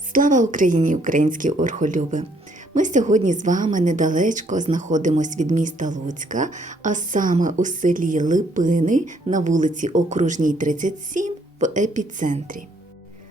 Слава Україні, українські орхолюби! Ми сьогодні з вами недалечко знаходимось від міста Луцька, а саме у селі Липини на вулиці Окружній 37 в епіцентрі.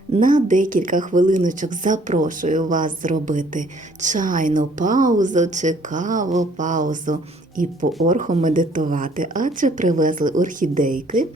На декілька хвилиночок запрошую вас зробити чайну паузу чи каву паузу і поорхомедитувати, адже привезли орхідейки,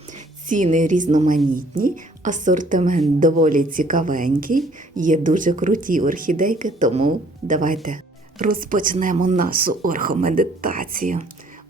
ціни різноманітні, асортимент доволі цікавенький, є дуже круті орхідейки, тому давайте розпочнемо нашу орхомедитацію.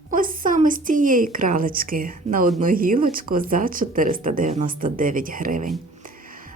Ось саме з цієї кралечки на одну гілочку за 499 гривень.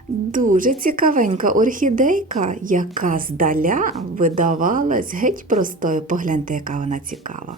Дуже цікавенька орхідейка, яка здаля видавалась геть простою. Погляньте, яка вона цікава.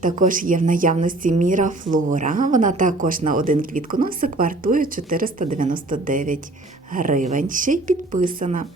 Також є в наявності Міра Флора. Вона також на один квітконосик вартує 499 гривень. Ще й підписана.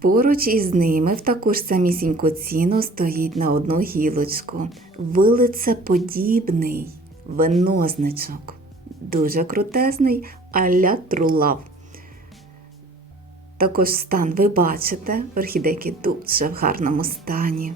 Поруч із ними в таку ж самісіньку ціну стоїть на одну гілочку вилицеподібний винозничок. Дуже крутезний а-ля трулав. Також стан ви бачите, орхідейки дуже в гарному стані.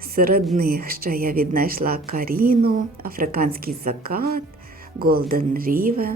Серед них ще я віднайшла Каріну, Африканський закат, Голден Ріве.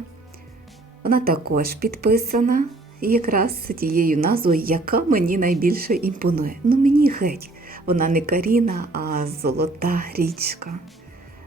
Вона також підписана якраз тією назвою, яка мені найбільше імпонує. Ну, мені геть. Вона не Каріна, а золота річка.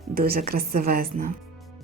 Дуже красивезна.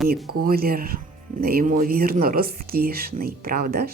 І колір неймовірно розкішний, правда ж?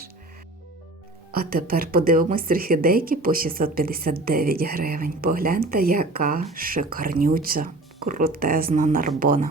А тепер подивимось орхідейки по 659 гривень. Погляньте, яка шикарнюча, крутезна нарбона.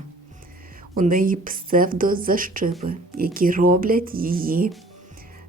У неї псевдозащипи, які роблять її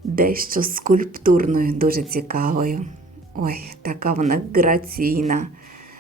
дещо скульптурною, дуже цікавою. Ой, така вона граційна,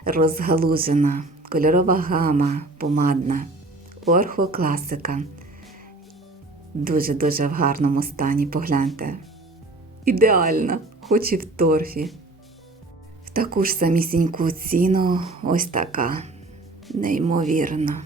розгалужена, кольорова гама, помадна, орхокласика. Дуже-дуже в гарному стані, погляньте. Ідеальна, хоч і в торфі. В таку ж самісіньку ціну ось така. Неймовірна,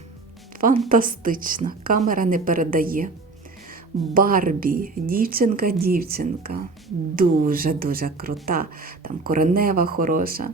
фантастична, камера не передає. Барбі, дівчинка-дівчинка, дуже-дуже крута, там коренева хороша.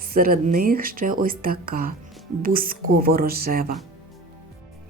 Серед них ще ось така бусково-рожева.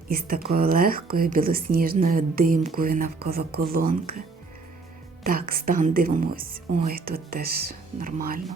Із такою легкою білосніжною димкою навколо колонки. Так, стан дивимось. Ой, тут теж нормально.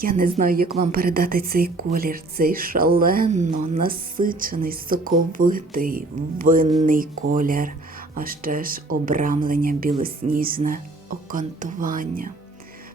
Я не знаю, як вам передати цей колір, цей шалено насичений, соковитий, винний колір, а ще ж обрамлення білосніжне, окантування.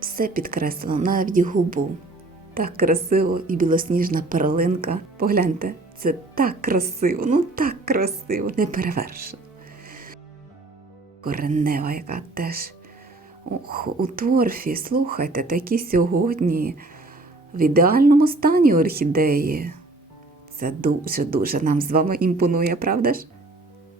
Все підкреслено, навіть губу. Так красиво і білосніжна перлинка. Погляньте, це так красиво, ну так красиво, не перевершено коренева, яка теж Ох, у торфі, слухайте, такі сьогодні в ідеальному стані орхідеї. Це дуже-дуже нам з вами імпонує, правда ж?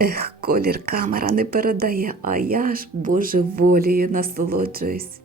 Ех, колір камера не передає, а я ж божеволію насолоджуюсь.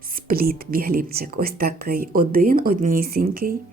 Спліт бігліпчик, ось такий один однісінький,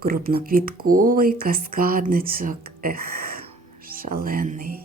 крупноквітковий каскадничок. Ех шалений.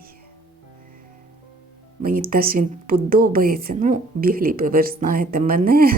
Мені теж він подобається. Ну, бігліпи, ви ж знаєте мене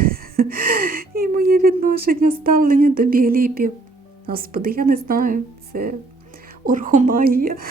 і моє відношення, ставлення до бігліпів. Господи, я не знаю, це орхомагія.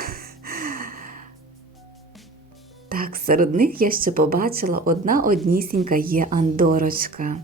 Так, серед них я ще побачила одна однісінька є Андорочка.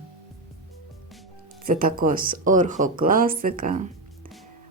Це також орхокласика,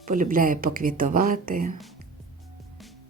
полюбляє поквітувати.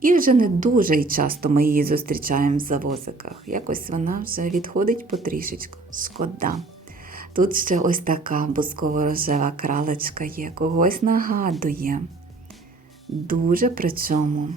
І вже не дуже й часто ми її зустрічаємо в завозиках. Якось вона вже відходить потрішечку. Шкода. Тут ще ось така бусково-рожева кралечка є, когось нагадує. Дуже причому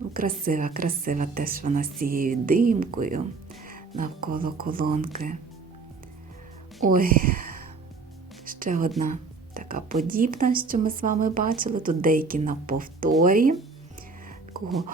ну, красива, красива теж вона з цією димкою навколо колонки. Ой, ще одна така подібна, що ми з вами бачили. Тут деякі на повторі такого.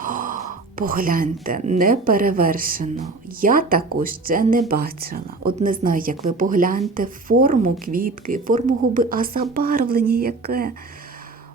Погляньте, не перевершено. Я таку ще не бачила. От не знаю, як ви погляньте форму квітки, форму губи, а забарвлення яке.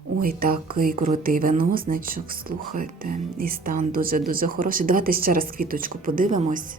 Ой, такий крутий виносничок, слухайте. І стан дуже-дуже хороший. Давайте ще раз квіточку подивимось.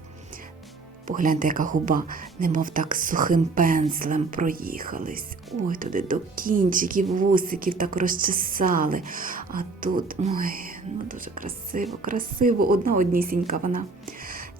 Погляньте, яка губа, немов так сухим пензлем проїхались. Ой, туди до кінчиків, вусиків так розчесали. А тут, ой, ну дуже красиво, красиво, одна однісінька вона.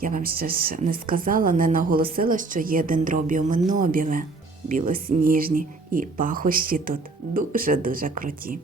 Я вам ще ж не сказала, не наголосила, що є дендробіуми нобіле, білосніжні, і пахощі тут дуже-дуже круті.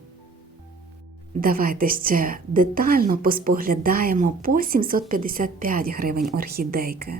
Давайте ще детально поспоглядаємо по 755 гривень орхідейки.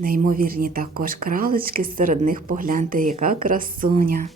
Неймовірні також кралечки, серед них погляньте, яка красуня.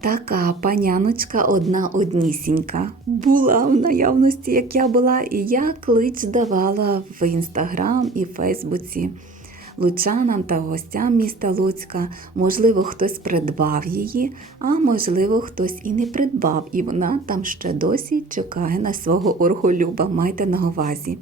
Така паняночка одна однісінька була в наявності, як я була, і я клич давала в інстаграм і Фейсбуці лучанам та гостям міста Луцька. Можливо, хтось придбав її, а можливо, хтось і не придбав, і вона там ще досі чекає на свого орхолюба. Майте на увазі.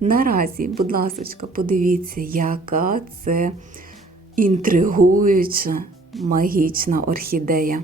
Наразі, будь ласка, подивіться, яка це інтригуюча магічна орхідея.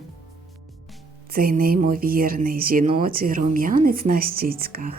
Цей неймовірний жіночий рум'янець на щічках.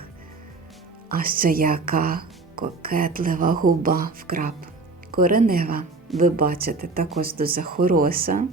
А ще яка кокетлива губа в крап. Коренева, ви бачите, також дуже хороша.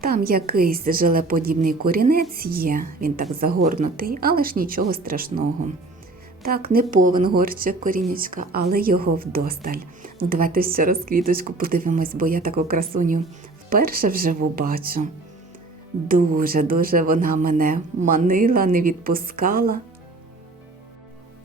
Там якийсь желеподібний корінець є, він так загорнутий, але ж нічого страшного. Так, не повен горчик корінечка, але його вдосталь. Ну, давайте ще раз квіточку подивимось, бо я таку красуню вперше вживу бачу. Дуже-дуже вона мене манила, не відпускала.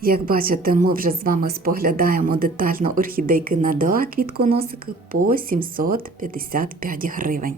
Як бачите, ми вже з вами споглядаємо детально орхідейки на два квітконосики по 755 гривень.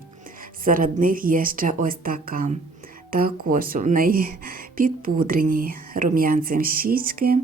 Серед них є ще ось така. Також в неї підпудрені рум'янцем щічки.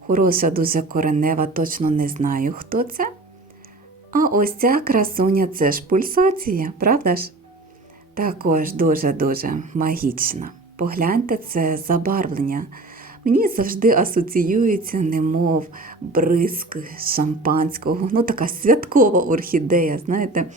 Хороша дуже коренева, точно не знаю, хто це. А ось ця красуня це ж пульсація, правда ж? Також дуже-дуже магічна. Погляньте, це забарвлення. Мені завжди асоціюється, немов бризк шампанського, ну така святкова орхідея, знаєте,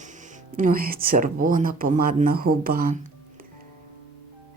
ой, червона помадна губа.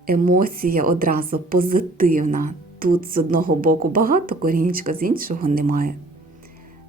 Емоція одразу позитивна. Тут з одного боку багато корінечка, з іншого немає.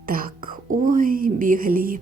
Так, ой, бігліб.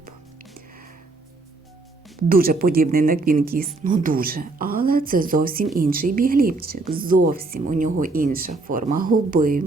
Дуже подібний на квінкіс, ну дуже. Але це зовсім інший бігліпчик. Зовсім у нього інша форма губи.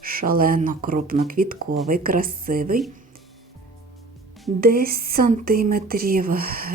Шалено крупноквітковий, красивий. Десь сантиметрів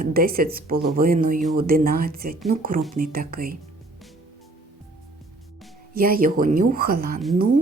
10 з половиною, 11, ну крупний такий. Я його нюхала, ну,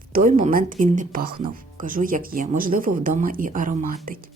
в той момент він не пахнув. Кажу, як є, можливо, вдома і ароматить.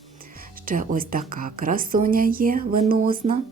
Ще ось така красуня є венозна.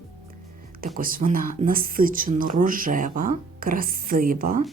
Також вона насичено рожева, красива,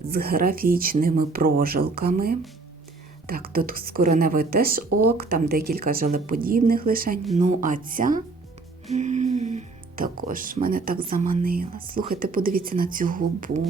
з графічними прожилками. Так, тут з кореневої теж ок, там декілька желеподібних лишень. Ну, а ця також мене так заманила. Слухайте, подивіться на цю губу.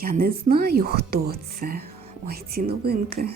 Я не знаю, хто це. Ой, ці новинки.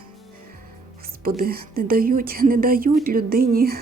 Господи, не дають, не дають людині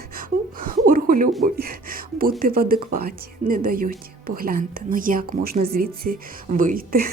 орголюбові бути в адекваті. Не дають. Погляньте, ну як можна звідси вийти?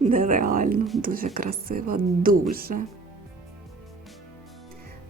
Нереально, дуже красиво, дуже.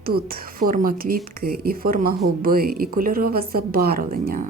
Тут форма квітки, і форма губи, і кольорове забарвлення.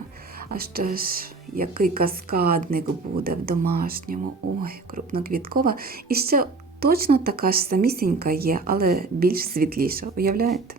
А ще ж який каскадник буде в домашньому. Ой, крупноквіткова. І ще точно така ж самісінька є, але більш світліша. Уявляєте?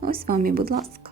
Ось вам і, будь ласка.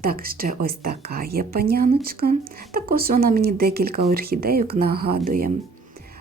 Так, ще ось така є паняночка. Також вона мені декілька орхідейок нагадує.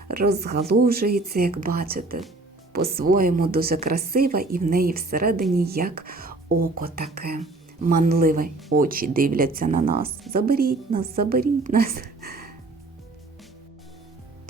Розгалужується, як бачите, по-своєму дуже красива, і в неї всередині як око таке манливе. Очі дивляться на нас. Заберіть нас, заберіть нас.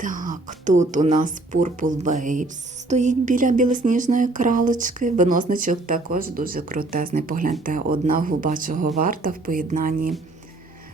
Так, тут у нас Purple Waves стоїть біля білосніжної кралочки. Виносничок також дуже крутезний. Погляньте, одна губа чого варта в поєднанні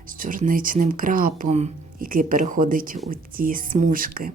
з чорничним крапом, який переходить у ті смужки.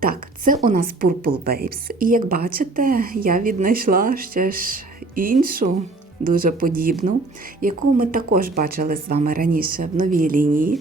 Так, це у нас Purple Waves. І як бачите, я віднайшла ще ж іншу дуже подібну, яку ми також бачили з вами раніше в новій лінії.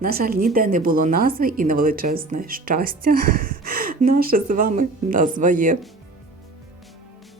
На жаль, ніде не було назви і на величезне щастя. Наша з вами назва є.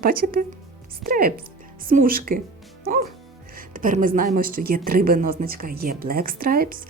Бачите? Стрепс, смужки. О, тепер ми знаємо, що є три винозначка. Є Black Stripes,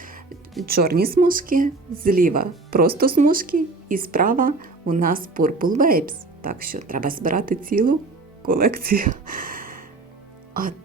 чорні смужки, зліва просто смужки, і справа у нас Purple Waves. Так що треба збирати цілу колекцію.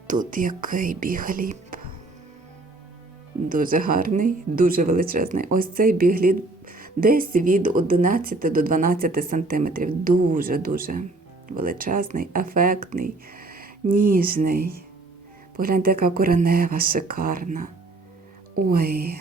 Тут який бігліп. Дуже гарний, дуже величезний. Ось цей бігліп десь від 11 до 12 сантиметрів. Дуже-дуже величезний, ефектний, ніжний. Погляньте, яка коренева, шикарна. Ой.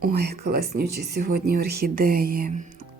Ой, класнючі сьогодні орхідеї.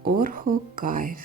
Орхо кайф.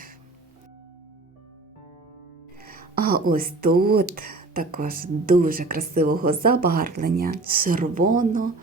А ось тут також дуже красивого забарвлення, червоно,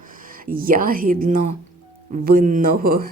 ягідно, винного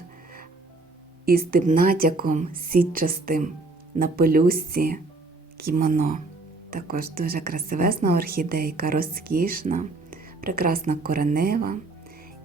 із тим натяком сітчастим на пелюсці кімоно. Також дуже красивесна орхідейка, розкішна, прекрасна коренева.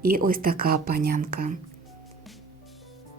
І ось така панянка.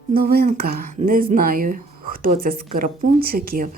Новинка, не знаю, хто це з карапунчиків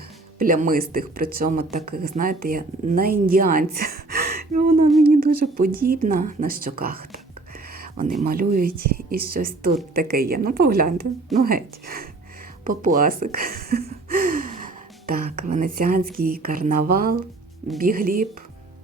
плямистих, причому таких, знаєте, я на індіанця. І вона мені дуже подібна на щоках. так. Вони малюють і щось тут таке є. Ну, погляньте, ну геть. Папуасик. Так, венеціанський карнавал, бігліп,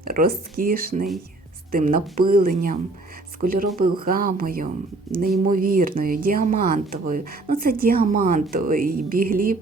розкішний, з тим напиленням, з кольоровою гамою, неймовірною, діамантовою. Ну, це діамантовий бігліп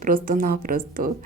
просто-напросто.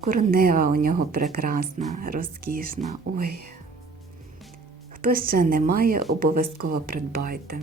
Коренева у нього прекрасна, розкішна. Ой. Хто ще не має, обов'язково придбайте.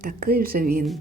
Такий же він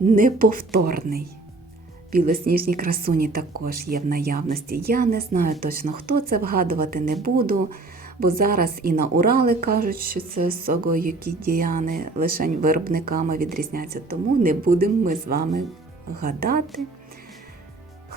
неповторний. Білосніжні красуні також є в наявності. Я не знаю точно, хто це вгадувати не буду, бо зараз і на Урали кажуть, що це Сого Юкідіяни лишень виробниками відрізняються, тому не будемо ми з вами гадати,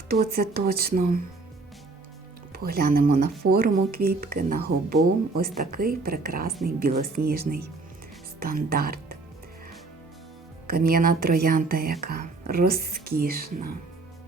хто це точно. Поглянемо на форму квітки, на губу. Ось такий прекрасний білосніжний стандарт. Кам'яна троянда, яка розкішна,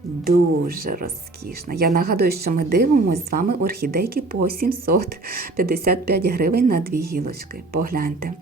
дуже розкішна. Я нагадую, що ми дивимося з вами орхідейки по 755 гривень на дві гілочки. Погляньте.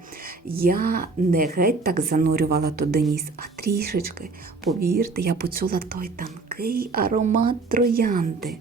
Я не геть так занурювала туди ніс, а трішечки. Повірте, я почула той тонкий аромат троянди.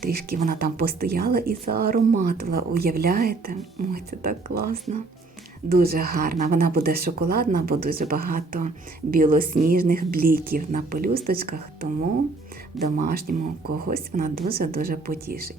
Трішки вона там постояла і заароматила, уявляєте? Ой, це так класно. Дуже гарна. Вона буде шоколадна, бо дуже багато білосніжних бліків на пелюсточках, тому домашньому когось вона дуже-дуже потішить.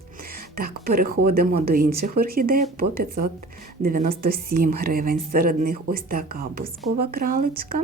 Так, переходимо до інших орхідей по 597 гривень. Серед них ось така бускова кралечка.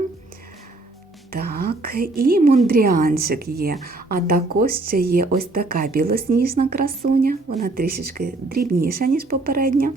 Так, і мундріанчик є. А також ще є ось така білосніжна красуня. Вона трішечки дрібніша, ніж попередня.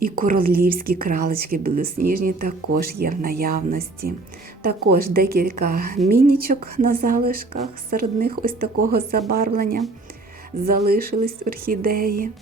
І королівські кралечки білосніжні також є в наявності. Також декілька мінічок на залишках, серед них ось такого забарвлення. Залишились орхідеї.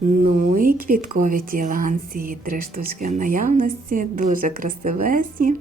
Ну і квіткові тіланці, три штучки в наявності, дуже красивесні.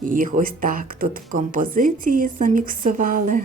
Їх ось так тут в композиції заміксували.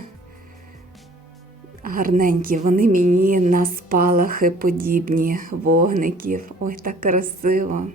Гарненькі, вони мені на спалахи подібні вогників. Ой, так красиво.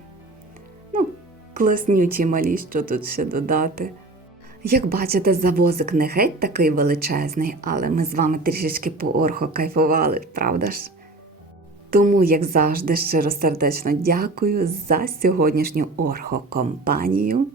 Ну, класнючі малі, що тут ще додати. Як бачите, завозик не геть такий величезний, але ми з вами трішечки по орхо кайфували, правда ж? Тому, як завжди, щиро сердечно дякую за сьогоднішню орхо-компанію.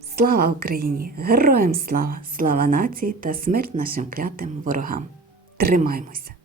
Слава Україні! Героям слава! Слава нації та смерть нашим клятим ворогам! Тримаймося!